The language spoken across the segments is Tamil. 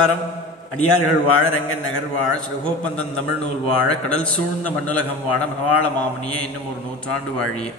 நமஸ்காரம் அடியார்கள் வாழ ரங்கன் நகர் வாழ சிறுகோப்பந்தன் தமிழ் நூல் வாழ கடல் சூழ்ந்த மண்ணுலகம் வாழ மனவாள மாமனியே இன்னும் ஒரு நூற்றாண்டு வாழிய.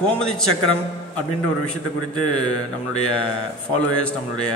கோமதி சக்கரம் அப்படின்ற ஒரு விஷயத்தை குறித்து நம்மளுடைய ஃபாலோயர்ஸ் நம்மளுடைய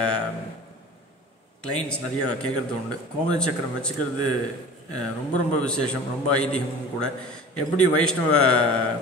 கிளைண்ட்ஸ் நிறைய கேட்குறது உண்டு. கோமதி சக்கரம் வச்சுக்கிறது ரொம்ப ரொம்ப விசேஷம் ரொம்ப ஐதீகமும் கூட. எப்படி வைஷ்ணவ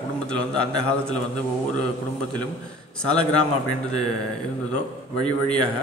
குடும்பத்தில் வந்து அந்த காலத்தில் வந்து ஒவ்வொரு குடும்பத்திலும் சாலகிராம் அப்படின்றது இருந்ததோ வழி வழியாக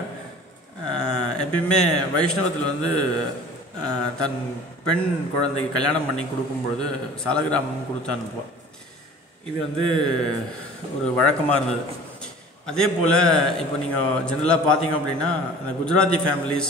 எப்பயுமே வைஷ்ணவத்தில் வந்து தன் பெண் குழந்தைக்கு கல்யாணம் பண்ணி கொடுக்கும் பொழுது சாலகிராமம் கொடுத்து அனுப்புவாள் இது வந்து ஒரு வழக்கமாக இருந்தது. அதே போல் இப்போ நீங்கள் ஜென்ரலாக பார்த்தீங்க அப்படின்னா இந்த குஜராத்தி ஃபேமிலிஸ்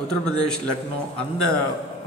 உத்தரப்பிரதேஷ் லக்னோ அந்த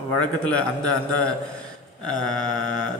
வழக்கத்தில் அந்த அந்த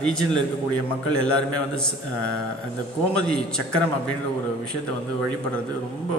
ரீஜனில் இருக்கக்கூடிய மக்கள் எல்லாருமே வந்து ஸ்- அந்த கோமதி சக்கரம் அப்படின்ற ஒரு விஷயத்தை வந்து வழிபடுறது ரொம்ப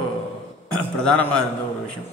பிரதானமாக இருந்த ஒரு விஷயம்.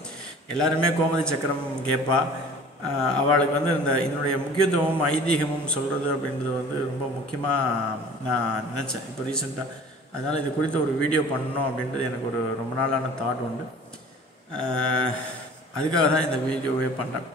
எல்லாருமே கோமதி சக்கரம் கேட்பா அவளுக்கு வந்து இந்த இதனுடைய முக்கியத்துவமும் ஐதீகமும் சொல்கிறது அப்படின்றது வந்து ரொம்ப முக்கியமாக நான் நினச்சேன். இப்போ ரீசெண்டாக அதனால் இது குறித்து ஒரு வீடியோ பண்ணணும் அப்படின்றது எனக்கு ஒரு ரொம்ப நாளான தாட் உண்டு. அதுக்காக தான் இந்த வீடியோவே பண்ணுறேன்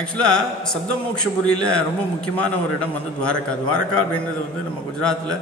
ஆக்சுவலாக சப்தமோக்ஷபுரியில் ரொம்ப முக்கியமான ஒரு இடம் வந்து துவாரகா. துவாரகா அப்படின்றது வந்து நம்ம குஜராத்தில்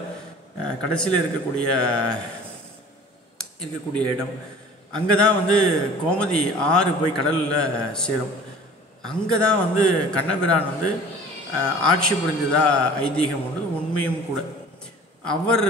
கடைசியில் இருக்கக்கூடிய இருக்கக்கூடிய இடம். அங்கே தான் வந்து கோமதி ஆறு போய் கடலில் சேரும். அங்கே தான் வந்து கண்ணபிரான் வந்து ஆட்சி புரிஞ்சதாக ஐதீகம் உண்டு உண்மையும் கூட. அவர்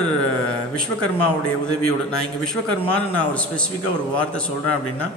விஸ்வகர்மாவுடைய உதவியோடு நான் இங்கே விஸ்வகர்மான்னு நான் ஒரு ஸ்பெசிஃபிக்காக ஒரு வார்த்தை சொல்கிறேன் அப்படின்னா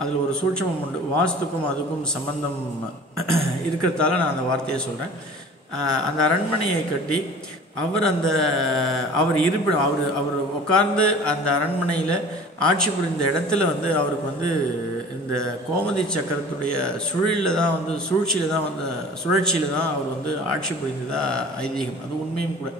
அதில் ஒரு சூட்சமம் உண்டு. வாஸ்துக்கும் அதுக்கும் சம்பந்தம் இருக்கிறதால நான் அந்த வார்த்தையை சொல்கிறேன் அந்த அரண்மனையை கட்டி அவர் அந்த அவர் இருப்பிடம் அவர் அவர் உட்கார்ந்து அந்த அரண்மனையில் ஆட்சி புரிந்த இடத்துல வந்து அவருக்கு வந்து இந்த கோமதி சக்கரத்துடைய சுழலில் தான் வந்து சூழ்ச்சியில் தான் வந்து சுழற்சியில் தான் அவர் வந்து ஆட்சி புரிந்ததாக ஐதீகம். அது உண்மையும் கூட.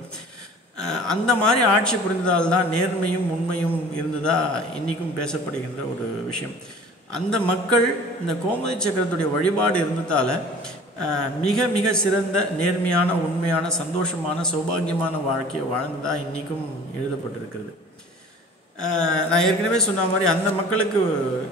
அந்த மாதிரி ஆட்சி புரிந்ததால் தான் நேர்மையும் உண்மையும் இருந்ததாக இன்றைக்கும் பேசப்படுகின்ற ஒரு விஷயம். அந்த மக்கள் இந்த கோமதி சக்கரத்துடைய வழிபாடு இருந்ததால் மிக மிக சிறந்த நேர்மையான உண்மையான சந்தோஷமான சௌபாகியமான வாழ்க்கையை வாழ்ந்ததாக இன்றைக்கும் எழுதப்பட்டிருக்கிறது. நான் ஏற்கனவே சொன்ன மாதிரி அந்த மக்களுக்கு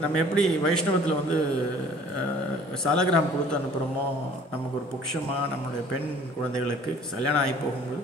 நம்ம எப்படி வைஷ்ணவத்தில் வந்து சாலகிராம் கொடுத்து அனுப்புகிறோமோ நமக்கு ஒரு பொக்ஷமாக நம்மளுடைய பெண் குழந்தைகளுக்கு கல்யாணம் ஆகி போகும்போது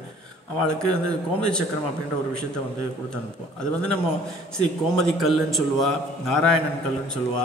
அவளுக்கு வந்து கோமதி சக்கரம் அப்படின்ற ஒரு விஷயத்த வந்து கொடுத்து அனுப்புவோம். அது வந்து நம்ம ஸ்ரீ கோமதி கல்லுன்னு சொல்லுவா நாராயணன் கல்லுன்னு சொல்லுவா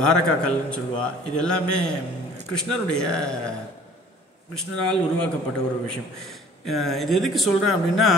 பாரகா கல்லுன்னு சொல்லுவா இது எல்லாமே கிருஷ்ணருடைய கிருஷ்ணரால் உருவாக்கப்பட்ட ஒரு விஷயம். இது எதுக்கு சொல்கிறேன் அப்படின்னா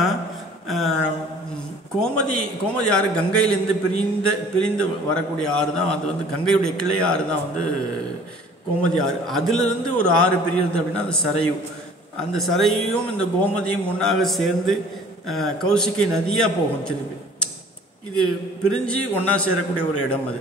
கோமதி கோமதி ஆறு கங்கையிலேருந்து பிரிந்த பிரிந்து வரக்கூடிய ஆறு தான் அது வந்து கங்கையுடைய கிளை ஆறு தான் வந்து கோமதி ஆறு. அதிலிருந்து ஒரு ஆறு பிரியிறது அப்படின்னா அது சரையு. அந்த சரையும் இந்த கோமதியும் ஒன்றாக சேர்ந்து கௌசிக்கை நதியாக போகும் திருப்பி இது பிரிஞ்சு ஒன்றா சேரக்கூடிய ஒரு இடம் அது.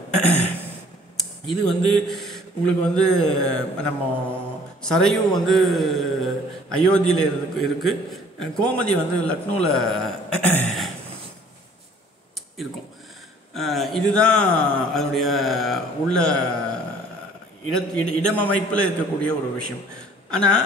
இது வந்து உங்களுக்கு வந்து நம்ம சரையும் வந்து அயோத்தியில் இருக்கு இருக்குது கோமதி வந்து லக்னோவில் இருக்கும். இதுதான் அதனுடைய உள்ள இட இடமமைப்பில் இருக்கக்கூடிய ஒரு விஷயம். ஆனால்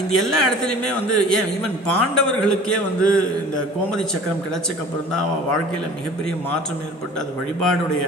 இந்த எல்லா இடத்துலையுமே வந்து ஏன் ஈவன் பாண்டவர்களுக்கே வந்து இந்த கோமதி சக்கரம் கிடைச்சக்கப்புறம் தான் அவன் வாழ்க்கையில் மிகப்பெரிய மாற்றம் ஏற்பட்டு அது வழிபாடுடைய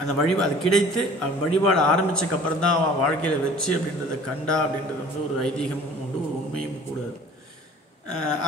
அந்த வழிபா அது கிடைத்து வழிபாடு ஆரம்பிச்சக்கப்புறம் தான் அவன் வாழ்க்கையில் வச்சு அப்படின்றத கண்டா அப்படின்றது வந்து ஒரு ஐதீகமும் உண்டு ஒரு உண்மையும் கூட.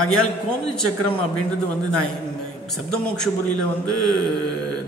ஆகையால் கோமதி சக்கரம் அப்படின்றது வந்து நான் சப்தமோக்ஷபுரியில் வந்து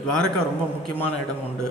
துவாரகா ரொம்ப முக்கியமான இடம் உண்டு.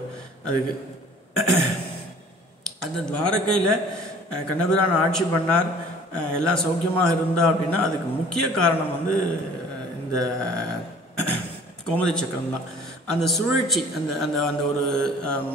அதுக்கு அந்த துவாரகையில் கண்ணபிரான் ஆட்சி பண்ணார். எல்லாம் சௌக்கியமாக இருந்தா அப்படின்னா அதுக்கு முக்கிய காரணம் வந்து இந்த கோமதி சக்கரம் தான். அந்த சுழற்சி அந்த அந்த அந்த ஒரு um,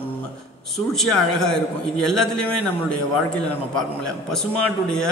சூழ்ச்சியாக அழகாக இருக்கும். இது எல்லாத்துலேயுமே நம்மளுடைய வாழ்க்கையில் நம்ம பார்க்க முடியாது பசுமாட்டுடைய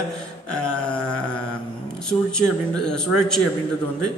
um, சூழ்ச்சி அப்படின்றது சுழற்சி அப்படின்றது வந்து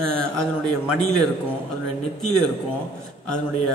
uh, அதனுடைய மடியில் இருக்கும் அதனுடைய நெத்தியில் இருக்கும் அதனுடைய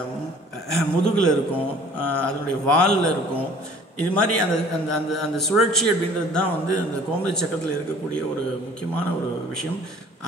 um, முதுகில் இருக்கும் uh, அதனுடைய வாலில் இருக்கும் இது மாதிரி அந்த அந்த அந்த அந்த சுழற்சி அப்படின்றது தான் வந்து அந்த கோமதி சக்கரத்தில் இருக்கக்கூடிய ஒரு முக்கியமான ஒரு விஷயம்.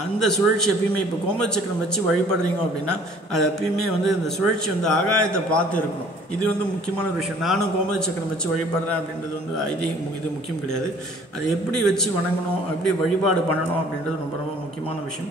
அந்த சுழற்சி எப்பயுமே இப்போ கோமதி சக்கரம் வச்சு வழிபடுறீங்க அப்படின்னா அது எப்பயுமே வந்து இந்த சுழற்சி வந்து ஆகாயத்தை பார்த்து இருக்கணும். இது வந்து முக்கியமான ஒரு விஷயம். நானும் கோமதி சக்கரம் வச்சு வழிபடுறேன் அப்படின்றது வந்து ஐதீகம் இது முக்கியம் கிடையாது. அது எப்படி வச்சு வணங்கணும் எப்படி வழிபாடு பண்ணணும் அப்படின்றது ரொம்ப ரொம்ப முக்கியமான விஷயம்.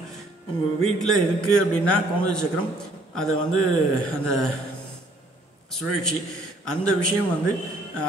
உங்கள் வீட்டில் இருக்குது அப்படின்னா கோமதி சக்கரம் அதை வந்து அந்த சுழற்சி அந்த விஷயம் வந்து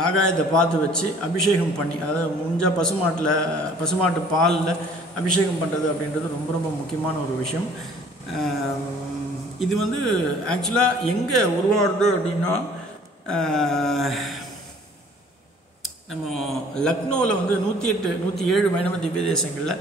ஆகாயத்தை பார்த்து வச்சு அபிஷேகம் பண்ணி அதாவது முடிஞ்சால் பசுமாட்டில் பசுமாட்டு பாலில் அபிஷேகம் பண்ணுறது அப்படின்றது ரொம்ப ரொம்ப முக்கியமான ஒரு விஷயம். இது வந்து ஆக்சுவலாக எங்கே உருவாடுது அப்படின்னா நம்ம லக்னோவில் வந்து நூற்றி எட்டு நூற்றி ஏழு மைனவ திவ்ய தேசங்களில்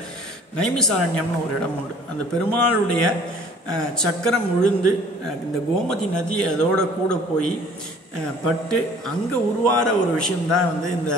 நைமிசாரண்யம்னு ஒரு இடம் உண்டு. அந்த பெருமாளுடைய சக்கரம் விழுந்து இந்த கோமதி நதி அதோட கூட போய் பட்டு அங்கே உருவாகிற ஒரு விஷயம்தான் வந்து இந்த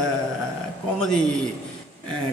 கோமதி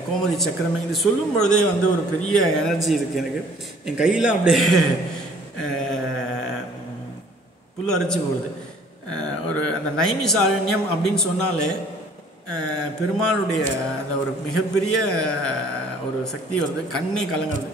கோமதி சக்கரமே. இது சொல்லும் பொழுதே வந்து ஒரு பெரிய எனர்ஜி இருக்குது எனக்கு. என் கையில் அப்படியே புல் அரைச்சி போடுது ஒரு அந்த நைமி சாரண்யம் அப்படின்னு சொன்னாலே பெருமாளுடைய அந்த ஒரு மிகப்பெரிய ஒரு சக்தி வருது கண்ணே கலங்குறது.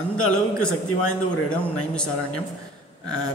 அந்த அளவுக்கு சக்தி வாய்ந்த ஒரு இடம் நைமிசாரண்யம்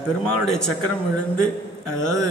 பெருமாளுடைய சக்கரம் விழுந்து அதாவது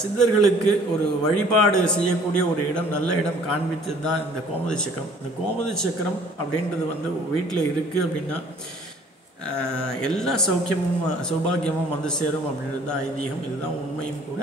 சித்தர்களுக்கு ஒரு வழிபாடு செய்யக்கூடிய ஒரு இடம் நல்ல இடம் காண்பித்தது தான் இந்த கோமதி சக்கரம். இந்த கோமதி சக்கரம் அப்படின்றது வந்து வீட்டில் இருக்குது அப்படின்னா எல்லா சௌக்கியமும் சௌபாகியமும் வந்து சேரும் அப்படின்றது தான் ஐதீகம். இதுதான் உண்மையும் கூட.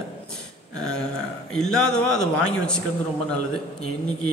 இல்லாதவா அதை வாங்கி வச்சுக்கிறது ரொம்ப நல்லது. இன்றைக்கி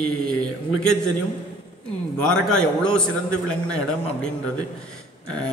உங்களுக்கே தெரியும் துவாரகா எவ்வளோ சிறந்து விளங்கின இடம் அப்படின்றது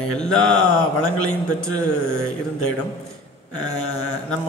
எல்லா வளங்களையும் பெற்று இருந்த இடம். நம்ம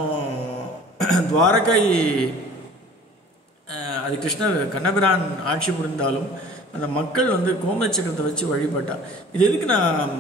துவாரகை அது கிருஷ்ணர் கண்ணபிரான் ஆட்சி புரிந்தாலும் அந்த மக்கள் வந்து கோமதி சக்கரத்தை வச்சு வழிபட்டார் இது எதுக்கு நான்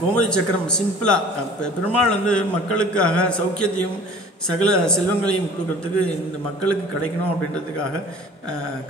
கோமதி சக்கரம் சிம்பிளாக பெருமாள் வந்து மக்களுக்காக சௌக்கியத்தையும் சகல செல்வங்களையும் கொடுக்கறதுக்கு இந்த மக்களுக்கு கிடைக்கணும் அப்படின்றதுக்காக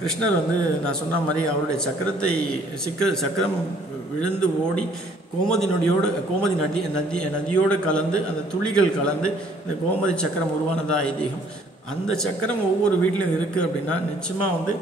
கிருஷ்ணர் வந்து நான் சொன்ன மாதிரி அவருடைய சக்கரத்தை சிக்க சக்கரம் விழுந்து ஓடி கோமதி நொடியோடு கோமதி நதி நதி நதியோடு கலந்து அந்த துளிகள் கலந்து இந்த கோமதி சக்கரம் உருவானதா ஐதீகம் அந்த சக்கரம் ஒவ்வொரு வீட்லையும் இருக்குது அப்படின்னா நிச்சயமாக வந்து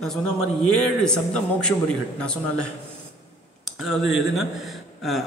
நான் சொன்ன மாதிரி ஏழு சப்த மோட்சபுரிகள் நான் சொன்னேன்ல. அதாவது எதுனா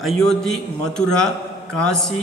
அயோத்தி மதுரா காசி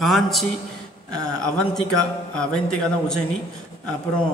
காஞ்சி அவந்திகா அவந்திகா தான் உஜயினி அப்புறம்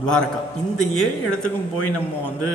துவாரகா. இந்த ஏழு இடத்துக்கும் போய் நம்ம வந்து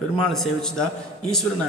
பெருமாளை சேவிச்சதா ஈஸ்வரனை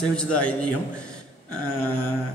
சேவிச்சதா ஐதீகம்.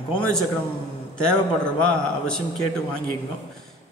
கோமதி சக்கரம் தேவைப்படுறவா அவசியம் கேட்டு வாங்கிக்கோங்க.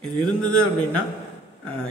இது இருந்தது அப்படின்னா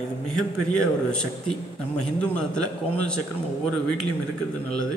இது மிகப்பெரிய ஒரு சக்தி. நம்ம ஹிந்து மதத்தில் கோமதி சக்கரம் ஒவ்வொரு வீட்லேயும் இருக்கிறது நல்லது.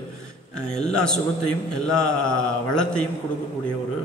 எல்லா சுகத்தையும் எல்லா வளத்தையும் கொடுக்கக்கூடிய ஒரு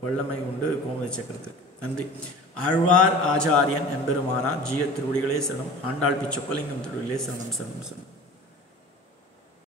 வல்லமை உண்டு கோமதி சக்கரத்துக்கு. நன்றி. ஆழ்வார் ஆச்சாரியன் எம்பெருமானா ஜீய திருவடிகளே சரணம் ஆண்டாள் பிச்சொக்கலிங்கம் திருவடிகளே சரணம் சரணம் சரணம்.